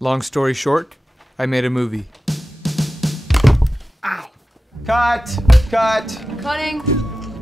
Long story short, I made a movie. Cut! Cut! Cutting.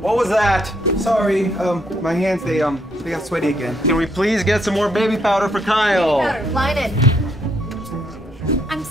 What was that? Sorry, um, my hands, they, um, they got sweaty again. Can we please get some more baby powder for Kyle? Powder. Line it.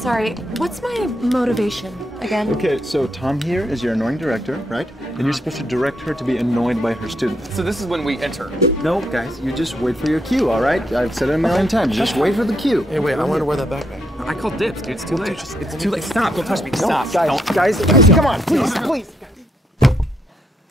I'm sorry. What's my motivation again? Okay, so Tom here is your annoying director, right? And you're supposed to direct her to be annoyed by her students. So this is when we enter. No, guys, you just wait for your cue, all right? I've said it a million times. Just wait for the cue. Hey, wait, I want to wear that backpack. I called dibs, dude. It's too late. It's too late. Stop. Don't touch me. Stop. Guys, guys, guys, come on, please, please.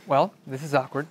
Well, this is awkward.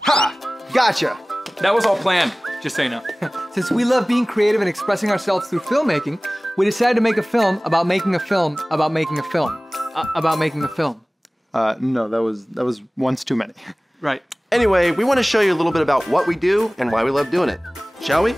Ha! Gotcha! That was all planned. Just so you know. Since we love being creative and expressing ourselves through filmmaking, we decided to make a film about making a film about making a film uh, about making a film. Uh, no, that was that was once too many. Right. Anyway, we want to show you a little bit about what we do and why we love doing it. Shall we?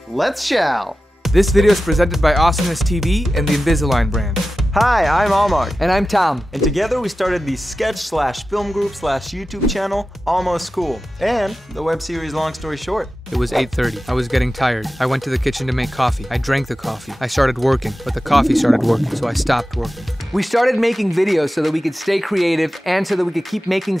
Let's shall. This video is presented by Awesomeness TV and the Invisalign brand. Hi, I'm Almar. And I'm Tom. And together we started the sketch slash film group slash YouTube channel Almost Cool and the web series Long Story Short. It was 8:30. I was getting tired. I went to the kitchen to make coffee. I drank the coffee. I started working, but the coffee started working, so I stopped working. We started making videos so that we could stay creative and so that we could keep making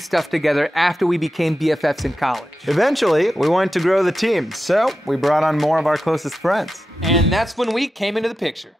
stuff together after we became BFFs in college. Eventually, we wanted to grow the team, so we brought on more of our closest friends. And that's when we came into the picture.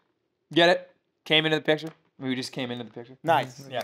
Get it? Came into the picture? We just came into the picture. Nice. Yeah.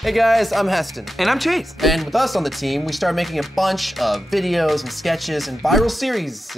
Hey guys, I'm Heston. And I'm Chase. And with us on the team, we started making a bunch of videos and sketches and viral series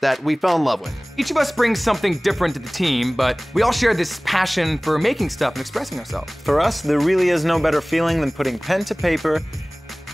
that we fell in love with. Each of us brings something different to the team, but we all share this passion for making stuff and expressing ourselves. For us, there really is no better feeling than putting pen to paper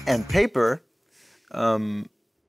and paper, um,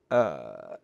uh,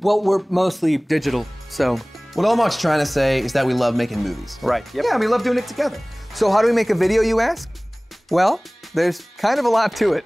Well, we're mostly digital, so. What Almar's trying to say is that we love making movies. right. Yep. Yeah, we love doing it together. So how do we make a video, you ask? Well, there's kind of a lot to it.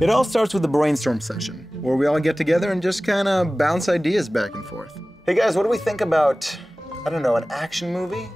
It all starts with a brainstorm session where we all get together and just kind of bounce ideas back and forth. Hey guys, what do we think about, I don't know, an action movie?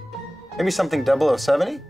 Maybe something 0070?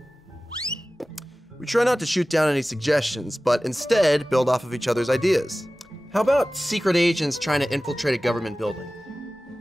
We try not to shoot down any suggestions, but instead build off of each other's ideas. How about secret agents trying to infiltrate a government building?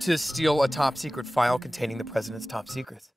To steal a top secret file containing the president's top secrets.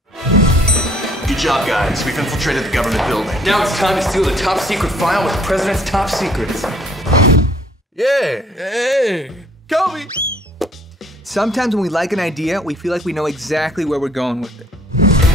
Good job, guys. We've infiltrated the government building. Now it's time to steal the top secret file with the president's top secrets. Yeah. Hey. Kobe. Sometimes when we like an idea, we feel like we know exactly where we're going with it.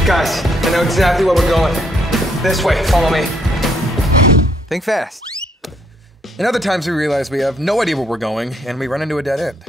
Guys, I know exactly where we're going. This way, follow me. Think fast. And other times we realize we have no idea where we're going and we run into a dead end.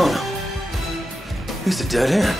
Oh no. Who's the dead end?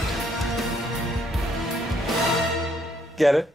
Get it?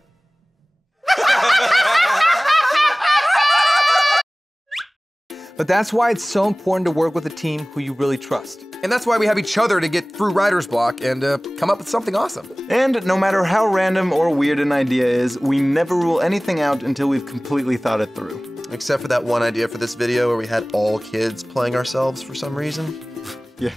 But that's why it's so important to work with a team who you really trust. And that's why we have each other to get through writer's block and uh, come up with something awesome. And no matter how random or weird an idea is, we never rule anything out until we've completely thought it through. Except for that one idea for this video where we had all kids playing ourselves for some reason. Yeah.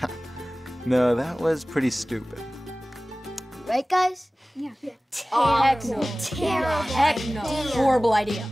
No, that was pretty stupid. Right, guys? Yeah. Heck no. Terrible. Heck no. Horrible idea.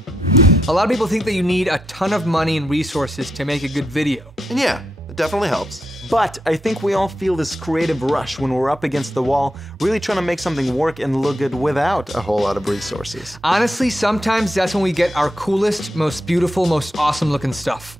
A lot of people think that you need a ton of money and resources to make a good video. And yeah, it definitely helps. But I think we all feel this creative rush when we're up against the wall, really trying to make something work and look good without A whole lot of resources. Honestly, sometimes that's when we get our coolest, most beautiful, most awesome looking stuff.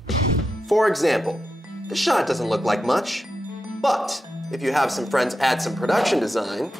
For example, the shot doesn't look like much, but if you have some friends add some production design,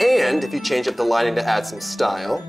and if you change up the lighting to add some style,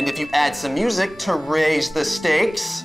and if you add some music to raise the stakes,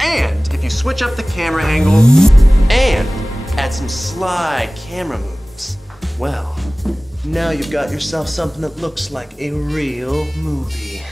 and if you switch up the camera angle, and add some sly camera moves, well, now you've got yourself something that looks like a real movie.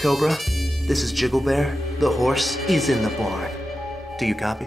Cobra, this is Jiggle Bear. The horse is in the barn. Do you copy?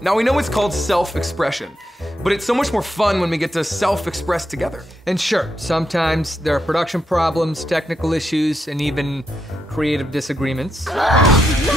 Now we know it's called self-expression, but it's so much more fun when we get to self-express together. And sure, sometimes there are production problems, technical issues, and even creative disagreements. Why did you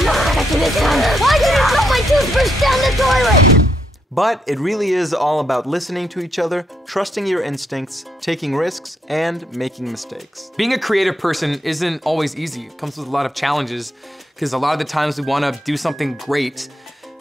put my toothbrush down the toilet? But it really is all about listening to each other, trusting your instincts, taking risks, and making mistakes. Being a creative person isn't always easy. It comes with a lot of challenges because a lot of the times we want to do something great,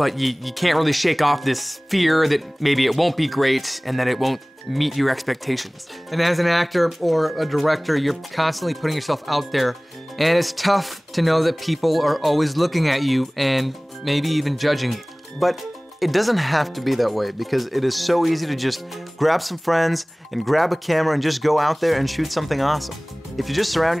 but you, you can't really shake off this fear that maybe it won't be great and that it won't meet your expectations. And as an actor or a director, you're constantly putting yourself out there. And it's tough to know that people are always looking at you and maybe even judging you. But it doesn't have to be that way because it is so easy to just grab some friends and grab a camera and just go out there and shoot something awesome. If you just surround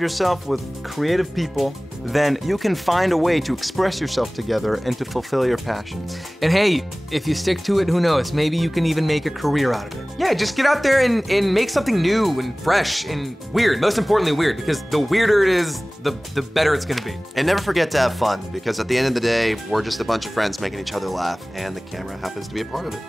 yourself with creative people, then you can find a way to express yourself together and to fulfill your passions. And hey, if you stick to it, who knows? Maybe you can even make a career out of it. Yeah, just get out there and, and make something new and fresh and weird. Most importantly, weird, because the weirder it is, the, the better it's gonna be. And never forget to have fun, because at the end of the day, we're just a bunch of friends making each other laugh, and the camera happens to be a part of it.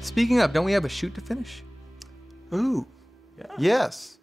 Speaking of, don't we have a shoot to finish? Ooh. Yes.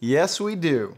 Yes, we do.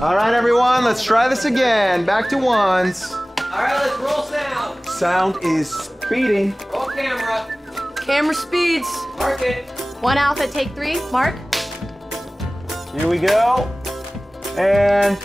All right, everyone, let's try this again. Back to ones. All right, let's roll sound. Sound is speeding. Roll camera. Camera speeds. Mark it. One alpha, take three. Mark. Here we go. And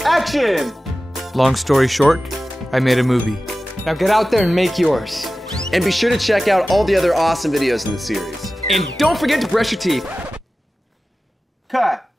action. Long story short, I made a movie. Now get out there and make yours. And be sure to check out all the other awesome videos in the series. And don't forget to brush your teeth. Cut.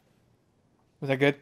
Was that good?